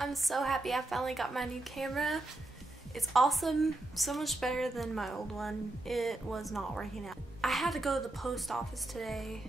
I'm so happy I finally got my new camera. It's awesome, so much better than my old one. It was not working out. I had to go to the post office today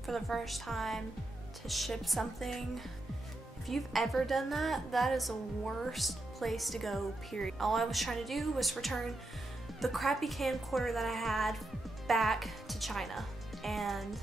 for the first time to ship something. If you've ever done that, that is the worst place to go, period. All I was trying to do was return the crappy camcorder that I had back to China. And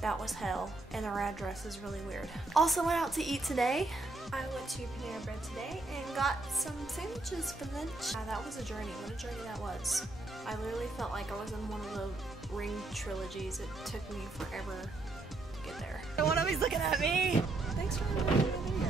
that was hell, and their address is really weird. Also went out to eat today. I went to Panera Bread today and got some sandwiches for lunch. Uh, that was a journey. What a journey that was. I literally felt like I was in one of the Ring trilogies. It took me forever to get there. No one always looking at me. Thanks for watching my video.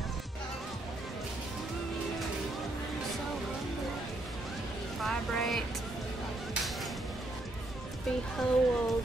Vibrate. Behold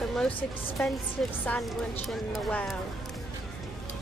the most expensive sandwich in the world.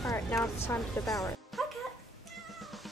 Alright, now it's time to devour it. Hi, Cat.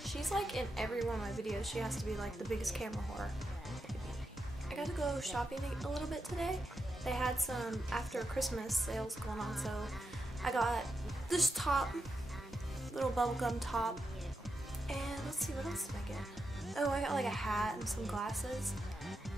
She's like in every one of my videos. She has to be like the biggest camera whore. I got to go shopping a little bit today. They had some after Christmas sales going on, so I got this top, little bubblegum top, and let's see, what else did I get? Oh, I got like a hat and some glasses.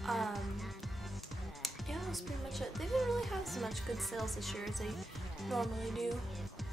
Um, yeah, that's pretty much it. They didn't really have as much good sales this year as they normally do.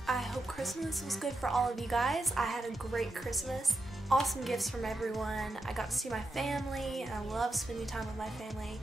I hope Christmas was good for all of you guys. I had a great Christmas. Awesome gifts from everyone. I got to see my family and I love spending time with my family.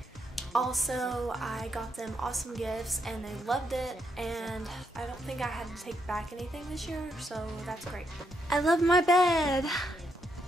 Also, I got them awesome gifts and they loved it and I don't think I had to take back anything this year, so that's great. I love my bed.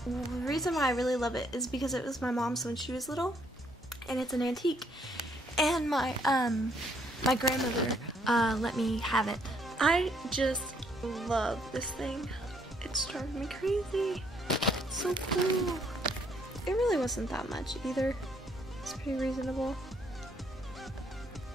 The reason why I really love it is because it was my mom's when she was little and it's an antique and my um my grandmother uh, let me have it. I just love this thing. It's driving me crazy. It's so cool. It really wasn't that much either. It's pretty reasonable.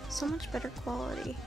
So much better quality.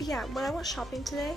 Yeah, when I went shopping today,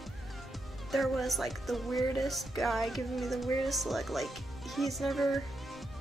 there was like the weirdest guy giving me the weirdest look. Like he's never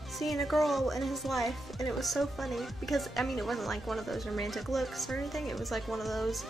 seen a girl in his life, and it was so funny because I mean it wasn't like one of those romantic looks or anything. It was like one of those,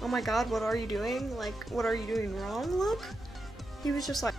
oh my god, what are you doing? Like what are you doing wrong? Look. He was just like,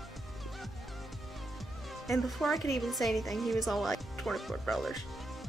and before I could even say anything, he was all like twenty-four dollars.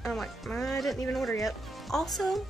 And I'm like, I didn't even order yet. Also,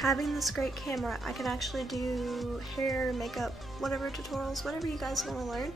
having this great camera, I can actually do hair, makeup, whatever tutorials, whatever you guys want to learn.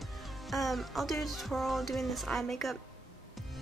Um, I'll do a tutorial doing this eye makeup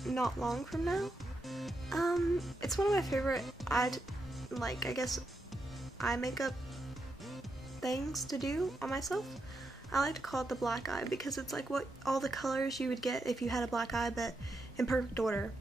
not long from now. Um, it's one of my favorite eye, like, I guess, eye makeup things to do on myself. I like to call it the black eye because it's like what all the colors you would get if you had a black eye, but in perfect order.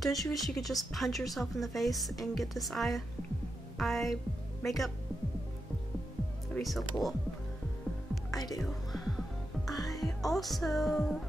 Don't you wish you could just punch yourself in the face and get this eye eye makeup? That'd be so cool. I do. I also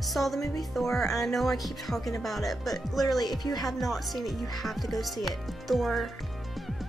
saw the movie Thor, and I know I keep talking about it, but literally, if you have not seen it, you have to go see it. Thor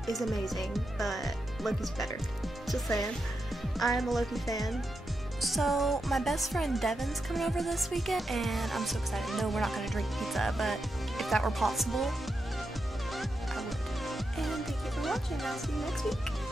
is amazing, but Loki's better. Just saying. I am a Loki fan. So, my best friend Devin's coming over this weekend, and I'm so excited. No, we're not going to drink pizza, but if that were possible. And thank you for watching. I'll see you next week.